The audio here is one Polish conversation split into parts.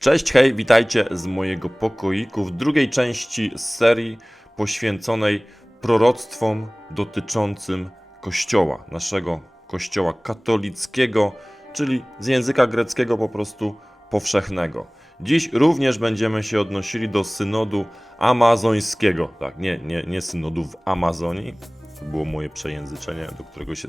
Cześć, hej, witajcie z mojego pokoiku w drugiej części serii poświęconej proroctwom dotyczącym Kościoła, naszego Kościoła katolickiego, czyli z języka greckiego po prostu powszechnego. Dziś również będziemy się odnosili do synodu amazońskiego. Tak, nie, nie, nie synodu w Amazonii, to było moje przejęzyczenie, do którego się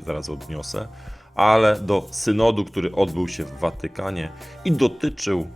zaraz odniosę, ale do synodu, który odbył się w Watykanie i dotyczył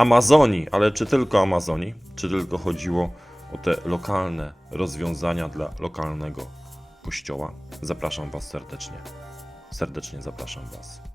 Amazonii, ale czy tylko Amazonii? Czy tylko chodziło o te lokalne rozwiązania dla lokalnego kościoła? Zapraszam Was serdecznie. Serdecznie zapraszam Was.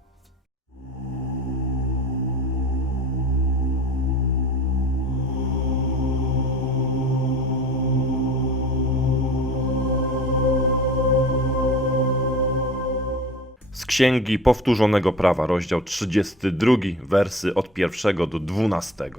Księgi Powtórzonego Prawa, rozdział 32, wersy od 1 do 12.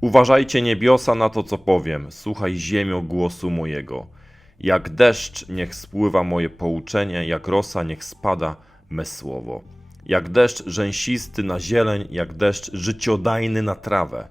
Uważajcie niebiosa na to, co powiem, słuchaj ziemio głosu mojego. Jak deszcz niech spływa moje pouczenie, jak rosa niech spada me słowo. Jak deszcz rzęsisty na zieleń, jak deszcz życiodajny na trawę.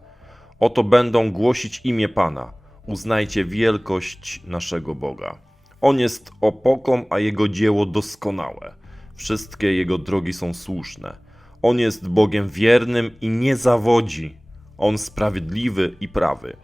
Oto będą głosić imię Pana. Uznajcie wielkość naszego Boga. On jest opoką, a jego dzieło doskonałe. Wszystkie jego drogi są słuszne. On jest Bogiem wiernym i nie zawodzi. On sprawiedliwy i prawy.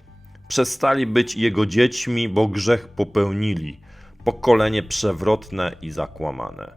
Przestali być jego dziećmi, bo grzech popełnili. Pokolenie przewrotne i zakłamane.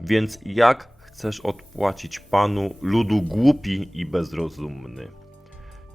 Więc jak chcesz odpłacić Panu ludu głupi i bezrozumny?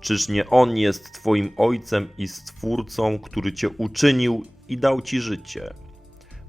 Czyż nie On jest Twoim Ojcem i Stwórcą, który Cię uczynił i dał Ci życie?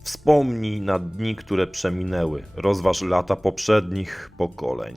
Wspomnij na dni, które przeminęły, rozważ lata poprzednich pokoleń.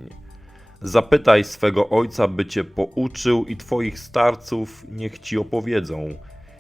Zapytaj swego ojca, by cię pouczył, i twoich starców niech ci opowiedzą,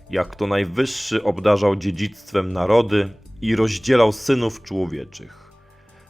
jak to najwyższy obdarzał dziedzictwem narody i rozdzielał synów człowieczych.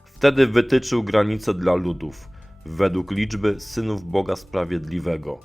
Wtedy wytyczył granice dla ludów, według liczby synów Boga Sprawiedliwego,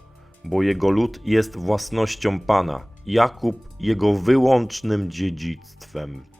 bo jego lud jest własnością Pana, Jakub jego wyłącznym dziedzictwem.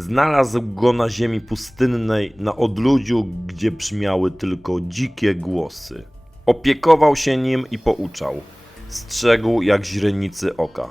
Znalazł go na ziemi pustynnej, na odludziu, gdzie brzmiały tylko dzikie głosy. Opiekował się nim i pouczał. Strzegł jak źrenicy oka,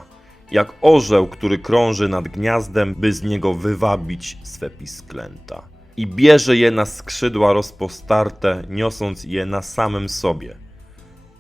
jak orzeł, który krąży nad gniazdem, by z niego wywabić swe pisklęta. I bierze je na skrzydła rozpostarte, niosąc je na samym sobie.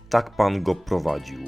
Tak Pan go prowadził,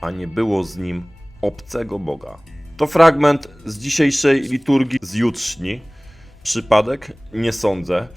a nie było z nim obcego Boga. To fragment z dzisiejszej liturgii z jutrzni. Przypadek? Nie sądzę.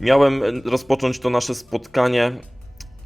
Miałem rozpocząć to nasze spotkanie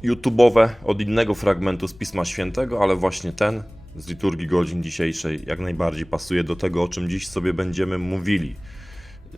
YouTube'owe od innego fragmentu z Pisma Świętego, ale właśnie ten z liturgii godzin dzisiejszej jak najbardziej pasuje do tego, o czym dziś sobie będziemy mówili.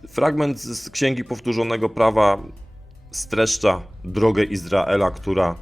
Fragment z Księgi Powtórzonego Prawa streszcza drogę Izraela, która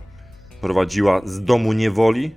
prowadziła z domu niewoli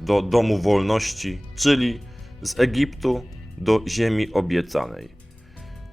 do domu wolności, czyli z Egiptu do ziemi obiecanej.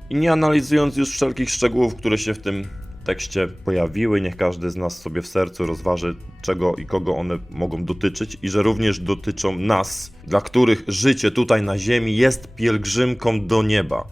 I nie analizując już wszelkich szczegółów, które się w tym tekście pojawiły, niech każdy z nas sobie w sercu rozważy, czego i kogo one mogą dotyczyć, i że również dotyczą nas, dla których życie tutaj na ziemi jest pielgrzymką do nieba.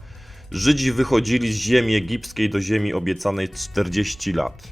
Żydzi wychodzili z ziemi egipskiej do ziemi obiecanej 40 lat.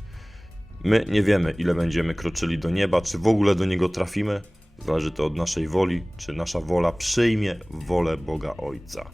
My nie wiemy, ile będziemy kroczyli do nieba, czy w ogóle do niego trafimy. Zależy to od naszej woli, czy nasza wola przyjmie wolę Boga Ojca.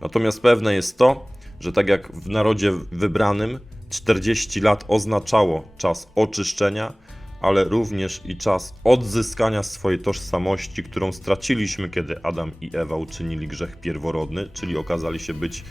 Natomiast pewne jest to, że tak jak w narodzie wybranym 40 lat oznaczało czas oczyszczenia, ale również i czas odzyskania swojej tożsamości, którą straciliśmy, kiedy Adam i Ewa uczynili grzech pierworodny, czyli okazali się być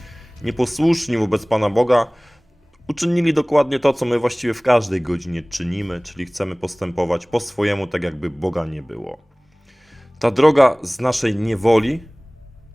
nieposłuszni wobec Pana Boga, uczynili dokładnie to, co my właściwie w każdej godzinie czynimy, czyli chcemy postępować po swojemu, tak jakby Boga nie było. Ta droga z naszej niewoli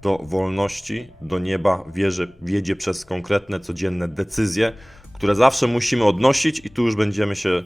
do wolności, do nieba wierzy, wiedzie przez konkretne, codzienne decyzje, które zawsze musimy odnosić, i tu już będziemy się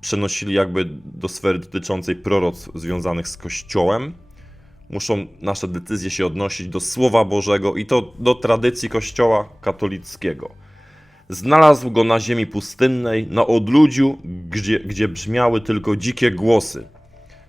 przenosili jakby do sfery dotyczącej proroc związanych z Kościołem. Muszą nasze decyzje się odnosić do Słowa Bożego i to do tradycji Kościoła katolickiego. Znalazł go na ziemi pustynnej, na odludziu, gdzie, gdzie brzmiały tylko dzikie głosy.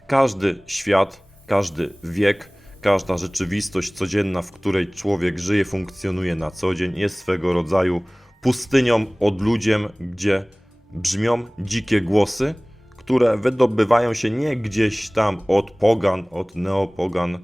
Każdy świat, każdy wiek, każda rzeczywistość codzienna, w której człowiek żyje, funkcjonuje na co dzień, jest swego rodzaju pustynią, odludziem, gdzie brzmią dzikie głosy, które wydobywają się nie gdzieś tam od pogan, od neopogan,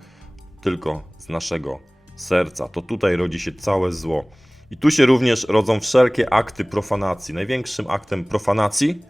tylko z naszego serca. To tutaj rodzi się całe zło. I tu się również rodzą wszelkie akty profanacji. Największym aktem profanacji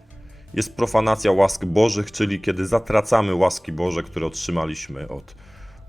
jest profanacja łask Bożych, czyli kiedy zatracamy łaski Boże, które otrzymaliśmy od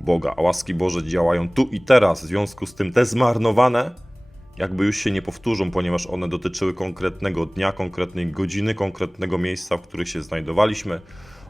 Boga. A łaski Boże działają tu i teraz, w związku z tym te zmarnowane jakby już się nie powtórzą, ponieważ one dotyczyły konkretnego dnia, konkretnej godziny, konkretnego miejsca, w których się znajdowaliśmy.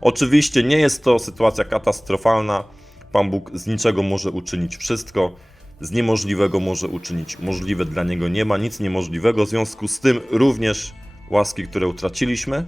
Oczywiście nie jest to sytuacja katastrofalna. Pan Bóg z niczego może uczynić wszystko, z niemożliwego może uczynić możliwe. Dla niego nie ma nic niemożliwego. W związku z tym również łaski, które utraciliśmy,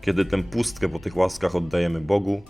kiedy tę pustkę po tych łaskach oddajemy Bogu,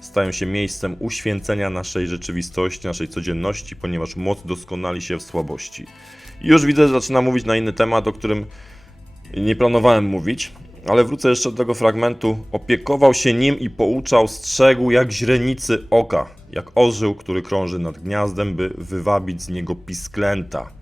stają się miejscem uświęcenia naszej rzeczywistości, naszej codzienności, ponieważ moc doskonali się w słabości. I już widzę, że zaczynam mówić na inny temat, o którym nie planowałem mówić, ale wrócę jeszcze do tego fragmentu. Opiekował się nim i pouczał, strzegł jak źrenicy oka, jak orzeł, który krąży nad gniazdem, by wywabić z niego pisklęta.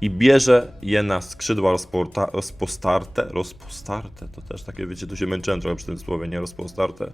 I bierze je na skrzydła rozporta, rozpostarte, rozpostarte, to też takie, wiecie, tu się męczyłem trochę przy tym słowie, nie rozpostarte.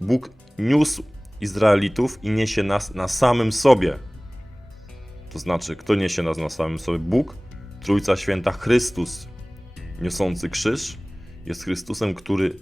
Bóg niósł Izraelitów i niesie nas na samym sobie. To znaczy, kto niesie nas na samym sobie? Bóg, Trójca Święta, Chrystus, niosący krzyż, jest Chrystusem, który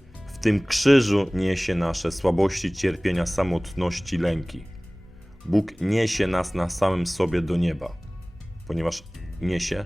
tym krzyżu niesie nasze słabości, cierpienia, samotności, lęki. Bóg niesie nas na samym sobie do nieba, ponieważ niesie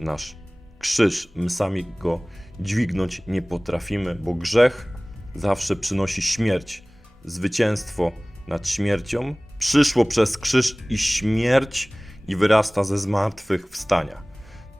nasz krzyż. My sami go dźwignąć nie potrafimy, bo grzech zawsze przynosi śmierć. Zwycięstwo nad śmiercią przyszło przez krzyż i śmierć i wyrasta ze zmartwychwstania.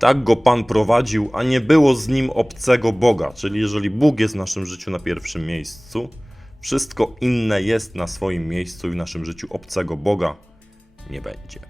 Tak go Pan prowadził, a nie było z nim obcego Boga. Czyli jeżeli Bóg jest w naszym życiu na pierwszym miejscu, wszystko inne jest na swoim miejscu i w naszym życiu obcego Boga nie będzie.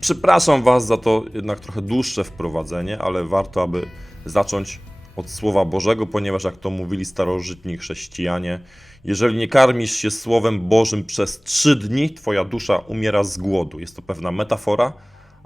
Przepraszam Was za to jednak trochę dłuższe wprowadzenie, ale warto, aby zacząć od Słowa Bożego, ponieważ jak to mówili starożytni chrześcijanie, jeżeli nie karmisz się Słowem Bożym przez trzy dni, Twoja dusza umiera z głodu. Jest to pewna metafora,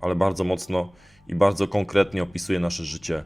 ale bardzo mocno i bardzo konkretnie opisuje nasze życie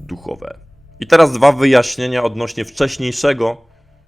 duchowe. I teraz dwa wyjaśnienia odnośnie wcześniejszego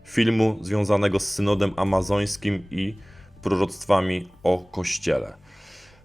filmu związanego z synodem amazońskim i proroctwami o Kościele.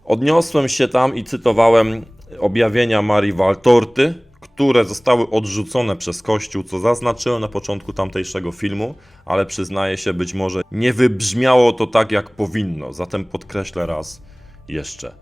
Odniosłem się tam i cytowałem objawienia Marii Waltorty, które zostały odrzucone przez Kościół, co zaznaczyłem na początku tamtejszego filmu, ale przyznaję się, być może nie wybrzmiało to tak, jak powinno, zatem podkreślę raz jeszcze.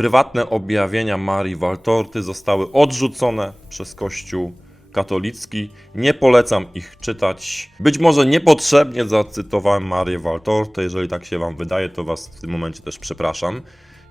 Prywatne objawienia Marii Waltorty zostały odrzucone przez Kościół katolicki. Nie polecam ich czytać. Być może niepotrzebnie zacytowałem Marię Waltortę. Jeżeli tak się Wam wydaje, to Was w tym momencie też przepraszam.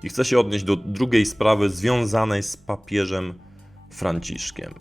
I chcę się odnieść do drugiej sprawy związanej z papieżem Franciszkiem.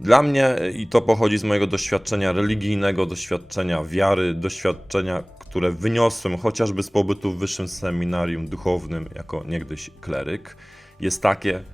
Dla mnie, i to pochodzi z mojego doświadczenia religijnego, doświadczenia wiary, doświadczenia, które wyniosłem chociażby z pobytu w wyższym seminarium duchownym jako niegdyś kleryk, jest takie,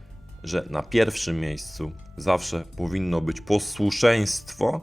że na pierwszym miejscu zawsze powinno być posłuszeństwo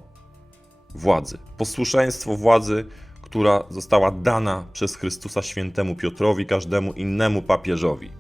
władzy. Posłuszeństwo władzy, która została dana przez Chrystusa świętemu Piotrowi, każdemu innemu papieżowi.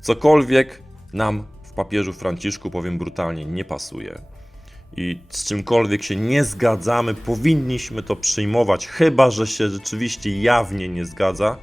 Cokolwiek nam w papieżu Franciszku, powiem brutalnie, nie pasuje i z czymkolwiek się nie zgadzamy, powinniśmy to przyjmować, chyba że się rzeczywiście jawnie nie zgadza,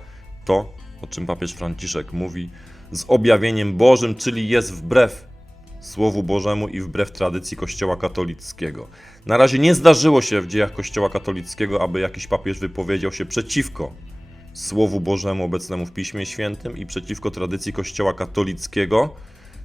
to o czym papież Franciszek mówi, z objawieniem Bożym, czyli jest wbrew Słowu Bożemu i wbrew tradycji Kościoła katolickiego. Na razie nie zdarzyło się w dziejach Kościoła katolickiego, aby jakiś papież wypowiedział się przeciwko Słowu Bożemu obecnemu w Piśmie Świętym i przeciwko tradycji Kościoła katolickiego,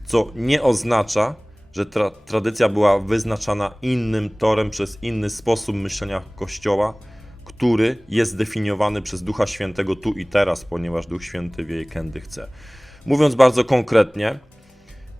co nie oznacza, że tra tradycja była wyznaczana innym torem przez inny sposób myślenia Kościoła, który jest definiowany przez Ducha Świętego tu i teraz, ponieważ Duch Święty wie, kiedy chce. Mówiąc bardzo konkretnie,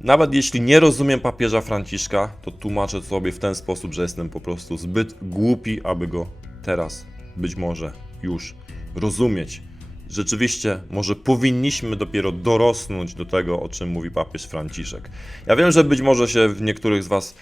nawet jeśli nie rozumiem papieża Franciszka, to tłumaczę sobie w ten sposób, że jestem po prostu zbyt głupi, aby go teraz być może już rozumieć. Rzeczywiście, może powinniśmy dopiero dorosnąć do tego, o czym mówi papież Franciszek. Ja wiem, że być może się w niektórych z Was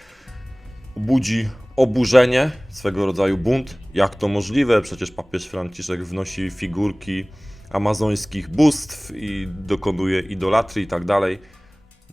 budzi oburzenie, swego rodzaju bunt. Jak to możliwe? Przecież papież Franciszek wnosi figurki amazońskich bóstw i dokonuje idolatrii i tak dalej.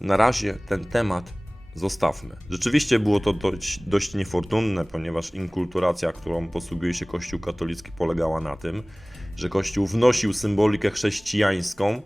Na razie ten temat zostawmy. Rzeczywiście było to dość, dość niefortunne, ponieważ inkulturacja, którą posługuje się Kościół katolicki, polegała na tym, że Kościół wnosił symbolikę chrześcijańską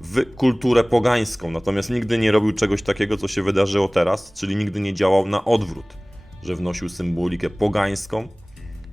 w kulturę pogańską, natomiast nigdy nie robił czegoś takiego, co się wydarzyło teraz, czyli nigdy nie działał na odwrót, że wnosił symbolikę pogańską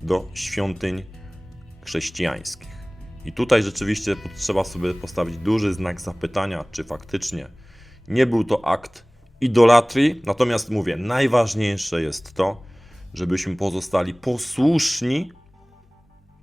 do świątyń chrześcijańskich. I tutaj rzeczywiście trzeba sobie postawić duży znak zapytania, czy faktycznie nie był to akt idolatrii. Natomiast mówię, najważniejsze jest to, żebyśmy pozostali posłuszni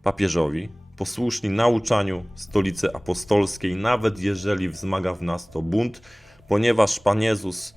papieżowi, posłuszni nauczaniu stolicy apostolskiej, nawet jeżeli wzmaga w nas to bunt, ponieważ Pan Jezus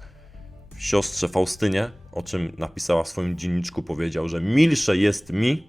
w siostrze Faustynie, o czym napisała w swoim dzienniczku, powiedział, że milsze jest mi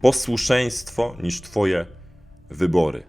posłuszeństwo niż Twoje wybory.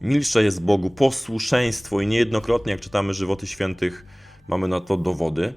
Milsze jest Bogu posłuszeństwo i niejednokrotnie, jak czytamy żywoty świętych, mamy na to dowody.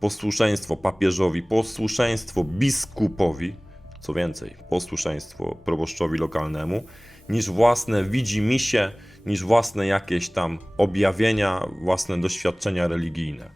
Posłuszeństwo papieżowi, posłuszeństwo biskupowi, co więcej, posłuszeństwo proboszczowi lokalnemu, niż własne widzimisię, niż własne jakieś tam objawienia, własne doświadczenia religijne.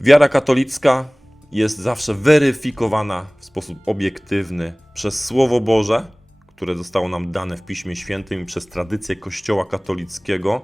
Wiara katolicka jest zawsze weryfikowana w sposób obiektywny przez Słowo Boże, które zostało nam dane w Piśmie Świętym i przez tradycję Kościoła katolickiego.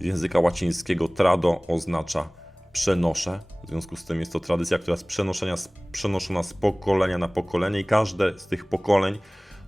Z języka łacińskiego trado oznacza przenoszę. W związku z tym jest to tradycja, która jest przenoszenia, przenoszona z pokolenia na pokolenie i każde z tych pokoleń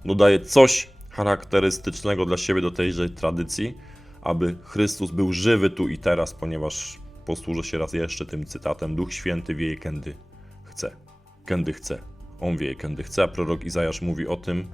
dodaje coś charakterystycznego dla siebie do tejże tradycji, aby Chrystus był żywy tu i teraz, ponieważ posłużę się raz jeszcze tym cytatem: Duch Święty wieje, kiedy chce. Kiedy chce. On wieje, kiedy chce, a prorok Izajasz mówi o tym,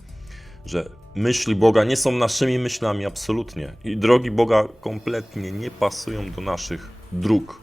że myśli Boga nie są naszymi myślami absolutnie i drogi Boga kompletnie nie pasują do naszych dróg.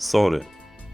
Sorry,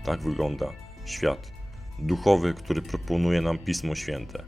tak wygląda świat duchowy, który proponuje nam Pismo Święte.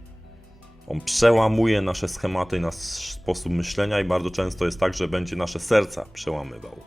On przełamuje nasze schematy i nasz sposób myślenia i bardzo często jest tak, że będzie nasze serca przełamywał.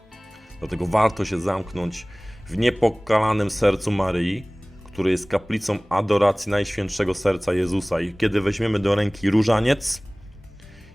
Dlatego warto się zamknąć w niepokalanym sercu Maryi, który jest kaplicą adoracji Najświętszego Serca Jezusa. I kiedy weźmiemy do ręki różaniec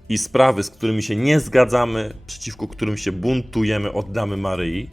i sprawy, z którymi się nie zgadzamy, przeciwko którym się buntujemy, oddamy Maryi,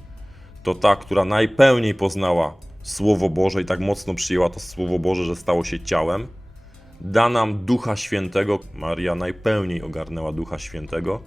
to ta, która najpełniej poznała Słowo Boże i tak mocno przyjęła to Słowo Boże, że stało się ciałem, da nam Ducha Świętego. Maria najpełniej ogarnęła Ducha Świętego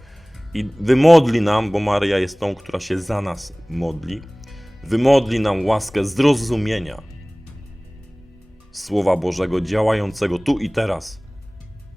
i wymodli nam, bo Maria jest tą, która się za nas modli, wymodli nam łaskę zrozumienia Słowa Bożego działającego tu i teraz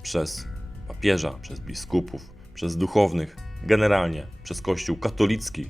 przez papieża, przez biskupów, przez duchownych, generalnie przez Kościół katolicki,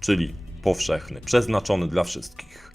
czyli powszechny, przeznaczony dla wszystkich.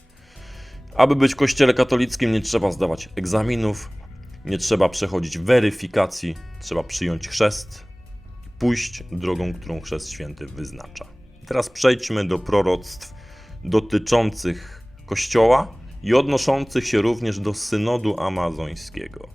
Aby być Kościele katolickim, nie trzeba zdawać egzaminów, nie trzeba przechodzić weryfikacji, trzeba przyjąć chrzest pójść drogą, którą chrzest święty wyznacza. Teraz przejdźmy do proroctw dotyczących Kościoła i odnoszących się również do synodu amazońskiego.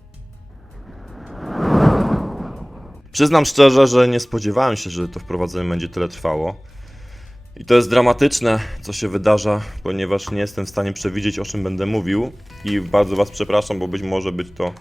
Przyznam szczerze, że nie spodziewałem się, że to wprowadzenie będzie tyle trwało. I to jest dramatyczne, co się wydarza, ponieważ nie jestem w stanie przewidzieć, o czym będę mówił. I bardzo Was przepraszam, bo być może być to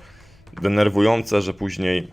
denerwujące, że później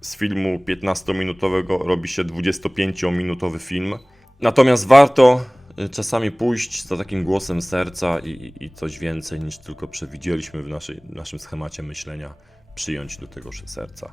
z filmu 15-minutowego robi się 25-minutowy film. Natomiast warto y, czasami pójść za takim głosem serca i, i- coś więcej niż tylko przewidzieliśmy w naszej, naszym schemacie myślenia przyjąć do tegoż serca.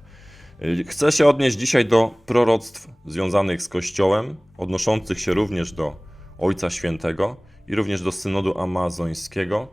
Y, Chcę się odnieść dzisiaj do proroctw związanych z Kościołem, odnoszących się również do Ojca Świętego i również do synodu amazońskiego,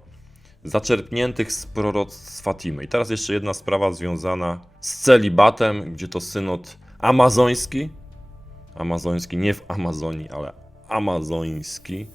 zaczerpniętych z proroctw Fatimy. I teraz jeszcze jedna sprawa związana z celibatem, gdzie to synod amazoński, amazoński nie w Amazonii, ale amazoński,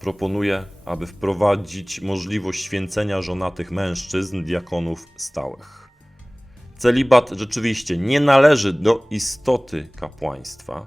proponuje, aby wprowadzić możliwość święcenia żonatych mężczyzn, diakonów stałych. Celibat rzeczywiście nie należy do istoty kapłaństwa,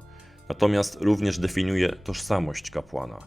natomiast również definiuje tożsamość kapłana.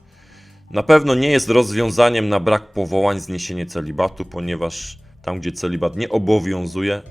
Na pewno nie jest rozwiązaniem na brak powołań zniesienie celibatu, ponieważ tam, gdzie celibat nie obowiązuje,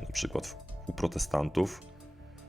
w- u protestantów,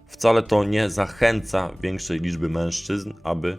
wcale to nie zachęca większej liczby mężczyzn, aby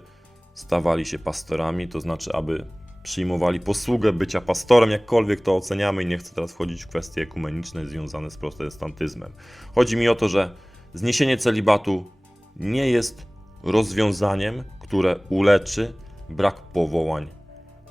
stawali się pastorami, to znaczy, aby przyjmowali posługę bycia pastorem, jakkolwiek to oceniamy i nie chcę teraz wchodzić w kwestie ekumeniczne związane z protestantyzmem. Chodzi mi o to, że zniesienie celibatu nie jest rozwiązaniem, które uleczy brak powołań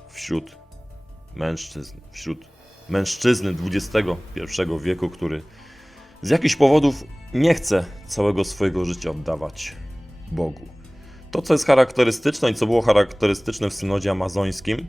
wśród mężczyzn, wśród mężczyzny XXI wieku, który z jakichś powodów nie chce całego swojego życia oddawać Bogu. To, co jest charakterystyczne i co było charakterystyczne w synodzie amazońskim,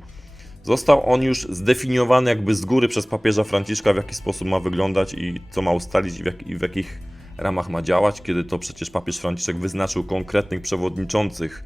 został on już zdefiniowany jakby z góry przez papieża Franciszka, w jaki sposób ma wyglądać i co ma ustalić i w, jakich ramach ma działać, kiedy to przecież papież Franciszek wyznaczył konkretnych przewodniczących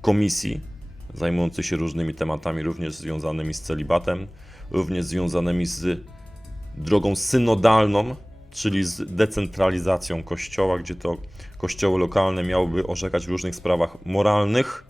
komisji zajmujących się różnymi tematami, również związanymi z celibatem, również związanymi z drogą synodalną, czyli z decentralizacją kościoła, gdzie to kościoły lokalne miałyby orzekać w różnych sprawach moralnych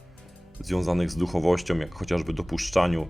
związanych z duchowością, jak chociażby dopuszczaniu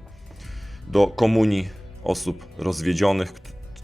do komunii osób rozwiedzionych,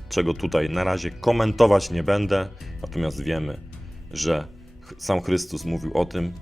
czego tutaj na razie komentować nie będę, natomiast wiemy, że sam Chrystus mówił o tym,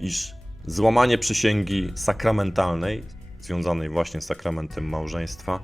iż złamanie przysięgi sakramentalnej, związanej właśnie z sakramentem małżeństwa,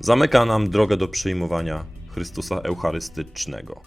zamyka nam drogę do przyjmowania Chrystusa Eucharystycznego.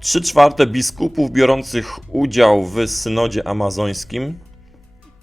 Trzy czwarte biskupów biorących udział w synodzie amazońskim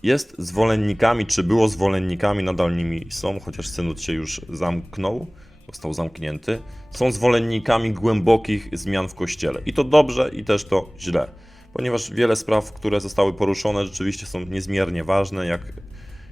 jest zwolennikami, czy było zwolennikami, nadal nimi są, chociaż synod się już zamknął, został zamknięty, są zwolennikami głębokich zmian w kościele. I to dobrze, i też to źle, ponieważ wiele spraw, które zostały poruszone, rzeczywiście są niezmiernie ważne, jak,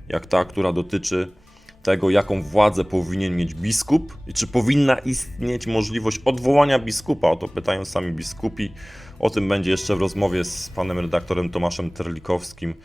jak ta, która dotyczy tego, jaką władzę powinien mieć biskup i czy powinna istnieć możliwość odwołania biskupa. O to pytają sami biskupi. O tym będzie jeszcze w rozmowie z panem redaktorem Tomaszem Terlikowskim,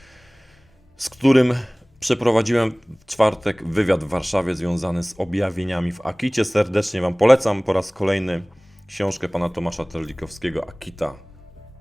z którym przeprowadziłem w czwartek wywiad w Warszawie związany z objawieniami w Akicie. Serdecznie Wam polecam po raz kolejny książkę pana Tomasza Terlikowskiego Akita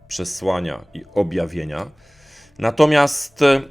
Przesłania i Objawienia. Natomiast e,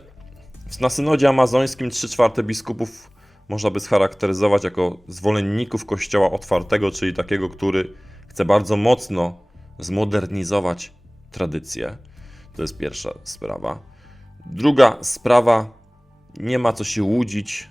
na synodzie amazońskim 3 czwarte biskupów można by scharakteryzować jako zwolenników kościoła otwartego, czyli takiego, który chce bardzo mocno zmodernizować tradycję. To jest pierwsza sprawa. Druga sprawa, nie ma co się łudzić.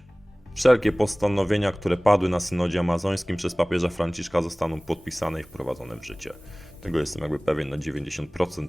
Wszelkie postanowienia, które padły na synodzie amazońskim przez papieża Franciszka zostaną podpisane i wprowadzone w życie. Tego jestem jakby pewien na 90%.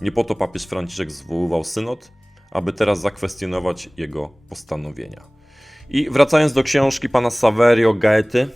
Nie po to papież Franciszek zwoływał synod, aby teraz zakwestionować jego postanowienia. I wracając do książki pana Saverio Gaety,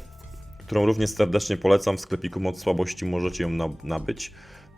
którą również serdecznie polecam w sklepiku Moc Słabości, możecie ją na- nabyć.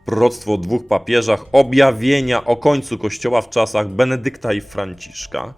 Proroctwo o dwóch papieżach, objawienia o końcu Kościoła w czasach Benedykta i Franciszka.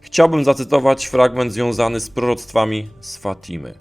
Chciałbym zacytować fragment związany z proroctwami z Fatimy.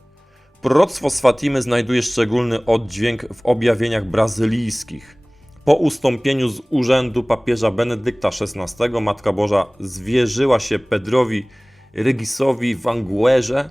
Proroctwo z Fatimy znajduje szczególny oddźwięk w objawieniach brazylijskich. Po ustąpieniu z urzędu papieża Benedykta XVI Matka Boża zwierzyła się Pedrowi Regisowi w Anguerze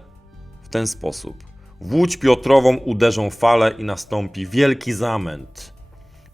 w ten sposób. W łódź Piotrową uderzą fale i nastąpi wielki zamęt.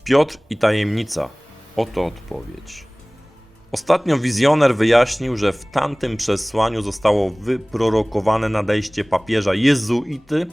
Piotr i tajemnica. Oto odpowiedź. Ostatnio wizjoner wyjaśnił, że w tamtym przesłaniu zostało wyprorokowane nadejście papieża jezuity,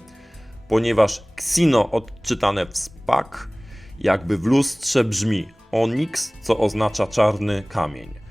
ponieważ ksino odczytane w spak jakby w lustrze brzmi onyx, co oznacza czarny kamień.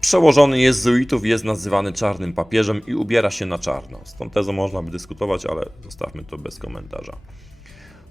Przełożony jezuitów jest nazywany czarnym papieżem i ubiera się na czarno. Z tą tezą można by dyskutować, ale zostawmy to bez komentarza.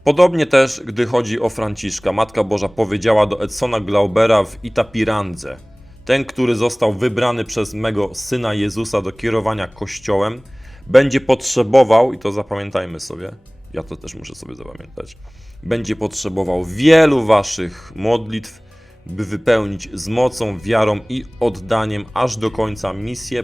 Podobnie też, gdy chodzi o Franciszka, Matka Boża powiedziała do Edsona Glaubera w Itapirandze, ten, który został wybrany przez mego Syna Jezusa do kierowania Kościołem, będzie potrzebował, i to zapamiętajmy sobie, ja to też muszę sobie zapamiętać, będzie potrzebował wielu waszych modlitw, by wypełnić z mocą, wiarą i oddaniem aż do końca misję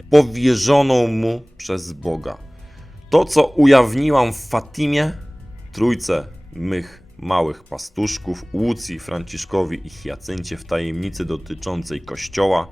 powierzoną mu przez Boga. To, co ujawniłam w Fatimie, trójce mych małych pastuszków, Łucji, Franciszkowi i Hiacyncie w tajemnicy dotyczącej Kościoła,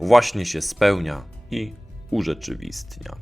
właśnie się spełnia i urzeczywistnia.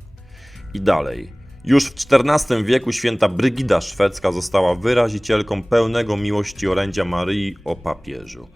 I dalej. Już w XIV wieku święta Brygida Szwedzka została wyrazicielką pełnego miłości orędzia Maryi o papieżu.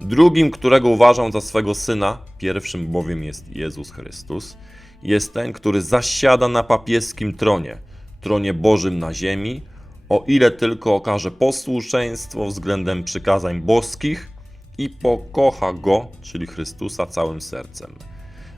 Drugim, którego uważam za swego syna, pierwszym bowiem jest Jezus Chrystus, jest ten, który zasiada na papieskim tronie, tronie Bożym na ziemi, o ile tylko okaże posłuszeństwo względem przykazań boskich i pokocha go, czyli Chrystusa, całym sercem.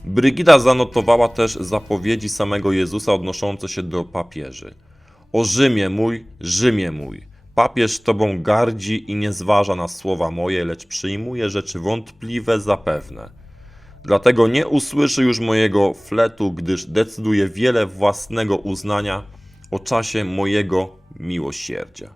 Brygida zanotowała też zapowiedzi samego Jezusa odnoszące się do papieży. O Rzymie mój, Rzymie mój, papież tobą gardzi i nie zważa na słowa moje, lecz przyjmuje rzeczy wątpliwe za pewne. Dlatego nie usłyszy już mojego fletu, gdyż decyduje wiele własnego uznania o czasie mojego miłosierdzia.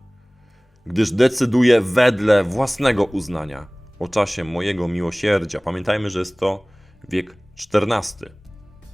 Gdyż decyduje wedle własnego uznania o czasie mojego miłosierdzia. Pamiętajmy, że jest to wiek XIV,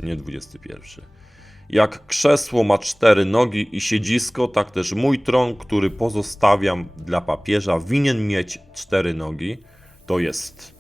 nie XXI. Jak krzesło ma cztery nogi i siedzisko, tak też mój tron, który pozostawiam dla papieża, winien mieć cztery nogi. To jest,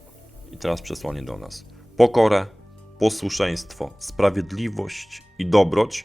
i teraz przesłanie do nas, pokorę, posłuszeństwo, sprawiedliwość i dobroć,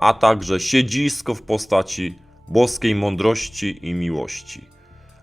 a także siedzisko w postaci boskiej mądrości i miłości.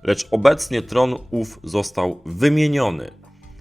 Lecz obecnie tron ów został wymieniony.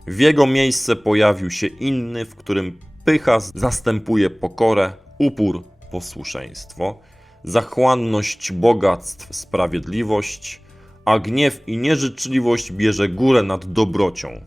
W jego miejsce pojawił się inny, w którym pycha zastępuje pokorę, upór posłuszeństwo, zachłanność bogactw sprawiedliwość, a gniew i nieżyczliwość bierze górę nad dobrocią.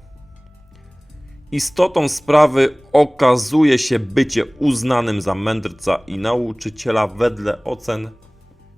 Istotą sprawy okazuje się bycie uznanym za mędrca i nauczyciela wedle ocen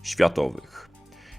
światowych.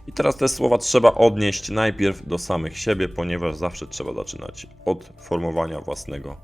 I teraz te słowa trzeba odnieść najpierw do samych siebie, ponieważ zawsze trzeba zaczynać od formowania własnego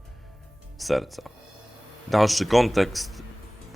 serca. Dalszy kontekst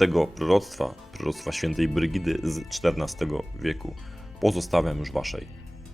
tego proroctwa, proroctwa świętej Brygidy z XIV wieku, pozostawiam już waszej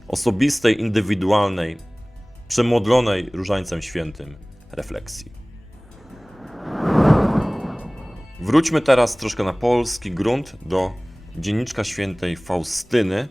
osobistej, indywidualnej, przemodlonej różańcem świętym refleksji. Wróćmy teraz troszkę na polski grunt do dzienniczka świętej Faustyny,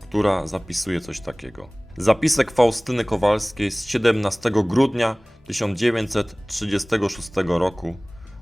która zapisuje coś takiego. Zapisek Faustyny Kowalskiej z 17 grudnia 1936 roku,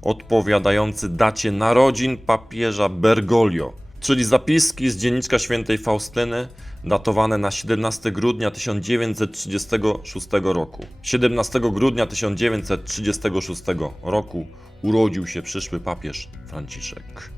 odpowiadający dacie narodzin papieża Bergoglio, czyli zapiski z dzienniczka świętej Faustyny, datowane na 17 grudnia 1936 roku. 17 grudnia 1936 roku urodził się przyszły papież Franciszek.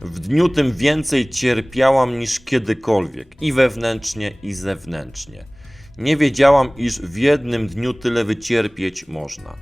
W dniu tym więcej cierpiałam niż kiedykolwiek, i wewnętrznie, i zewnętrznie. Nie wiedziałam, iż w jednym dniu tyle wycierpieć można.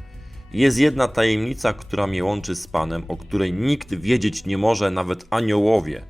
Jest jedna tajemnica, która mnie łączy z Panem, o której nikt wiedzieć nie może, nawet aniołowie.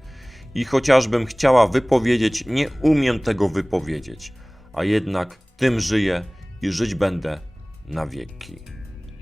I chociażbym chciała wypowiedzieć, nie umiem tego wypowiedzieć, a jednak tym żyję i żyć będę na wieki.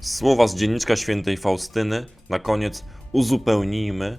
Słowa z dzienniczka świętej Faustyny na koniec uzupełnijmy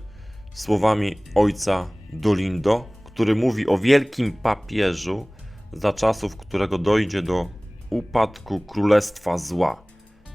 słowami ojca Dolindo, który mówi o wielkim papieżu, za czasów którego dojdzie do upadku królestwa zła.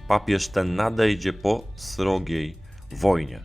Papież ten nadejdzie po srogiej wojnie.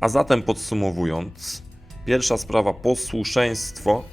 A zatem podsumowując, pierwsza sprawa posłuszeństwo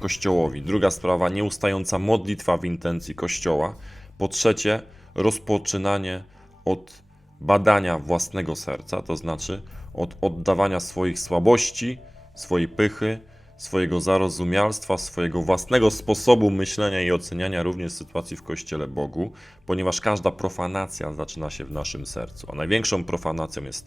Kościołowi, druga sprawa nieustająca modlitwa w intencji Kościoła, po trzecie rozpoczynanie od badania własnego serca, to znaczy od oddawania swoich słabości, swojej pychy, swojego zarozumialstwa, swojego własnego sposobu myślenia i oceniania również sytuacji w Kościele Bogu, ponieważ każda profanacja zaczyna się w naszym sercu. A największą profanacją jest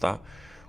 ta,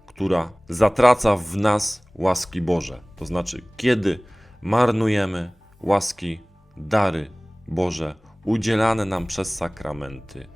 która zatraca w nas łaski Boże. To znaczy, kiedy marnujemy łaski, dary Boże udzielane nam przez sakramenty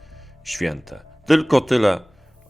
święte. Tylko tyle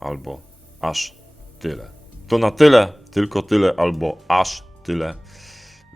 albo aż tyle. To na tyle, tylko tyle albo aż tyle.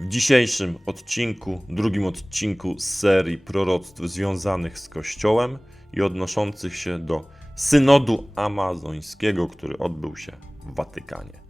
W dzisiejszym odcinku, drugim odcinku z serii proroctw związanych z Kościołem i odnoszących się do synodu amazońskiego, który odbył się w Watykanie.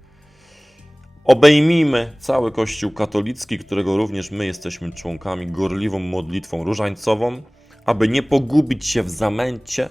Obejmijmy cały Kościół katolicki, którego również my jesteśmy członkami, gorliwą modlitwą różańcową, aby nie pogubić się w zamęcie,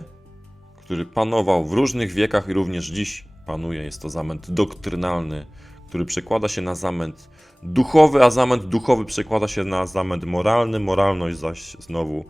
który panował w różnych wiekach i również dziś panuje. Jest to zamęt doktrynalny, który przekłada się na zamęt duchowy, a zamęt duchowy przekłada się na zamęt moralny. Moralność zaś znowu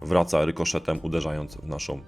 wraca rykoszetem, uderzając w naszą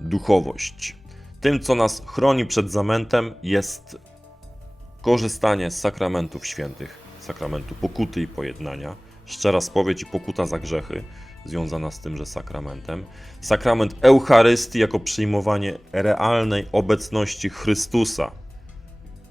duchowość. Tym, co nas chroni przed zamętem, jest korzystanie z sakramentów świętych, sakramentu pokuty i pojednania, szczera spowiedź i pokuta za grzechy, związana z tymże sakramentem. Sakrament Eucharystii jako przyjmowanie realnej obecności Chrystusa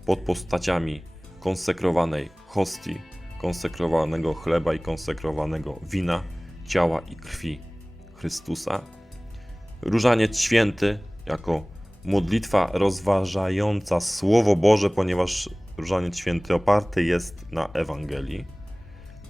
pod postaciami konsekrowanej hostii, konsekrowanego chleba i konsekrowanego wina, ciała i krwi Chrystusa. Różaniec święty jako modlitwa rozważająca Słowo Boże, ponieważ Różaniec święty oparty jest na Ewangelii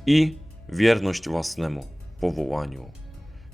i wierność własnemu powołaniu,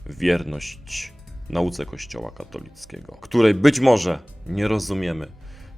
wierność nauce Kościoła katolickiego, której być może nie rozumiemy,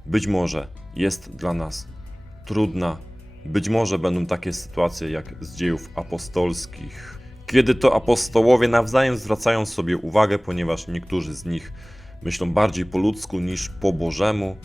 być może jest dla nas trudna, być może będą takie sytuacje jak z dziejów apostolskich, kiedy to apostołowie nawzajem zwracają sobie uwagę, ponieważ niektórzy z nich myślą bardziej po ludzku niż po Bożemu,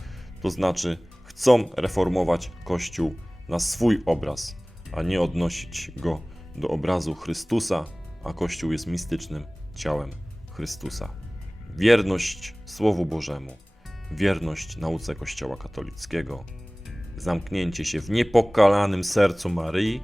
to znaczy chcą reformować Kościół na swój obraz, a nie odnosić go do obrazu Chrystusa, a Kościół jest mistycznym ciałem Chrystusa. Wierność Słowu Bożemu, wierność nauce Kościoła katolickiego, zamknięcie się w niepokalanym sercu Maryi,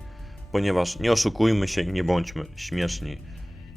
ponieważ nie oszukujmy się i nie bądźmy śmieszni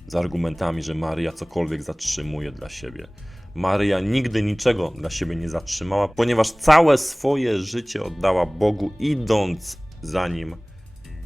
z argumentami, że Maria cokolwiek zatrzymuje dla siebie. Maria nigdy niczego dla siebie nie zatrzymała, ponieważ całe swoje życie oddała Bogu, idąc za nim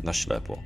na ślepo.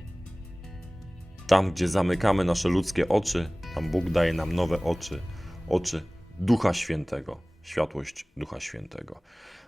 Tam, gdzie zamykamy nasze ludzkie oczy, tam Bóg daje nam nowe oczy, oczy Ducha Świętego, światłość Ducha Świętego.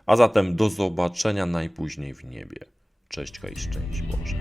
A zatem do zobaczenia najpóźniej w niebie. Cześć i szczęść Boże.